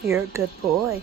You're a good boy.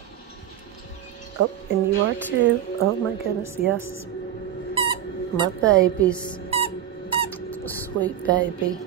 Oh, and you are too. Oh my goodness, yes. My babies. Sweet baby.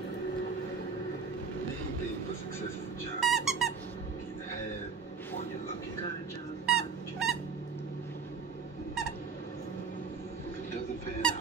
doesn't pan out,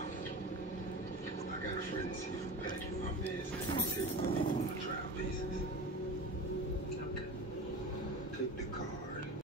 I got a friend see you back in my Take the car.